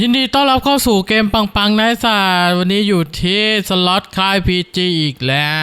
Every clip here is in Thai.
ยินดีต้อนรับเข้าสู่เกมปังๆนายศาสตร์วันนี้อยู่ที่สล็อตค่ายพีจีอีกแล้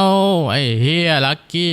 ว ไอ้เฮียลักกี้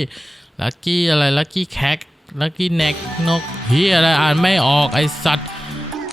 ลักกี้อะไรลักกี้แคกลักกี้แน็กนกเฮียอะไรอ่านไม่ออกไอสัตว์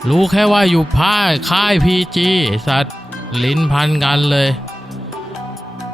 รู้แค่ว่าอยู่ผ้าค่ายพีจีสัตว์ ลิ้นพันกันเลย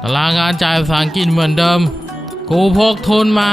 ตารางงานจ่ายภาษาอังกฤษเหมือนเดิม กูพกทุนมา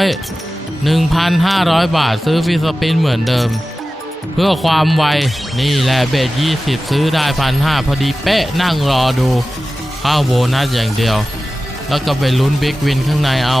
500 1,500 บาทซื้อฟีสปินเหมือนเดิม เพื่อความไว นี่แหละเบส20 ซื้อได้พันห้าพอดีเป๊ะนั่งรอดู ข้าโบนัสอย่างเดียว แล้วก็ไปลุ้นบิ๊กวินข้างในเอา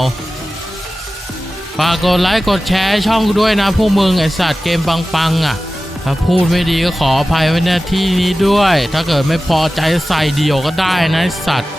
ฝากกดไลค์กดแชร์ช่องด้วยนะพวกมึงไอสัตว์เกมปังๆอะ ถ้าพูดไม่ดีก็ขออภัยไว้ในที่นี้ด้วย ถ้าเกิดไม่พอใจใส่เดี่ยวก็ได้นะไอสัตว์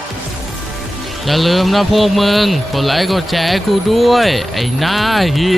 อย่าลืมนะพวกมึง กดไลค์กดแชร์กูด้วย ไอ้หน้าหี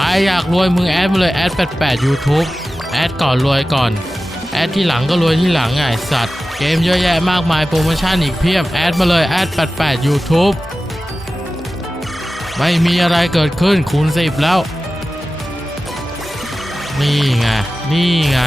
ใครอยากรวยมึงแอดมาเลยแอด88 YouTube แอดก่อนรวยก่อน แอดที่หลังก็รวยที่หลังไงสัตว์ เกมเยอะแยะมากมายโปรโมชั่นอีกเพียบแอดมาเลยแอด88 YouTube ไม่มีอะไรเกิดขึ้นคูณ10 แล้ว นี่ไง นี่ไง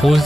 คูณ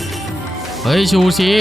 14เฮ้ยชูชิ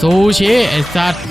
ซูชิไอ้สัตว์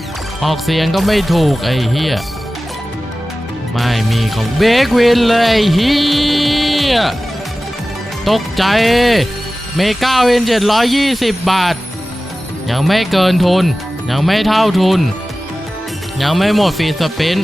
ออกเสียงก็ไม่ถูกไอ้เฮียไม่มีของเบกวินเลยไอ้ เฮียตกใจ เมกาเวน720บบาท ยังไม่เกินทุน ยังไม่เท่าทุน ยังไม่หมดฟรีสปิน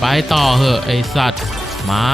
ไปต่อเหอะไอสัตว์ มา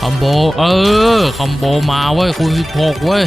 คอมโบ เออ คอมโบมาเว้ย คูณ16เว้ย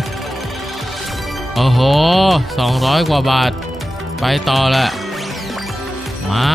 โอ้โห200กว่าบาท ไปต่อแหละ มา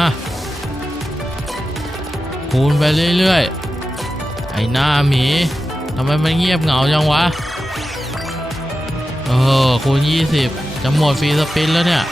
คูณไปเรื่อยๆ ไอ้หน้าหมี ทำไมมันเงียบเหงาจังวะ เออคูณ 20 จะหมดฟรีสปินแล้วเนี่ย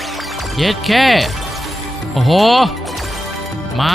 เย็ดแค่ โอ้โห มา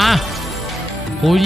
คูณ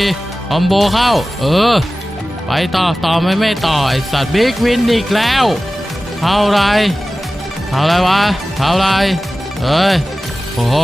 24 คอมโบเข้า เออ ไปต่อ ต่อไม่ไม่ต่อ ไอสัตว์บิ๊กวินอีกแล้ว เท่าไร เท่าไรวะ เท่าไร เอ้ย โอ้โห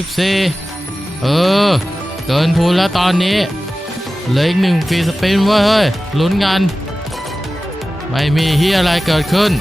864 เออ เกินทุนแล้วตอนนี้ เหลืออีกหนึ่งฟรีสปินเว้ยเฮ้ยลุ้นกัน ไม่มีเฮียอะไรเกิดขึ้น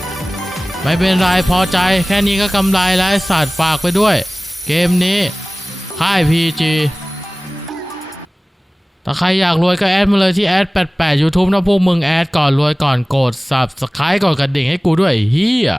ไม่เป็นไรพอใจแค่นี้ก็กำไรแล้วไอ้สัตว์ฝากไปด้วย เกมนี้ค่าย PG ถ้าใครอยากรวยก็แอดมาเลยที่แอด88 YouTube นะพวกมึงแอดก่อนรวยก่อนกด Subscribe ก่อนกระดิ่งให้กูด้วยเฮีย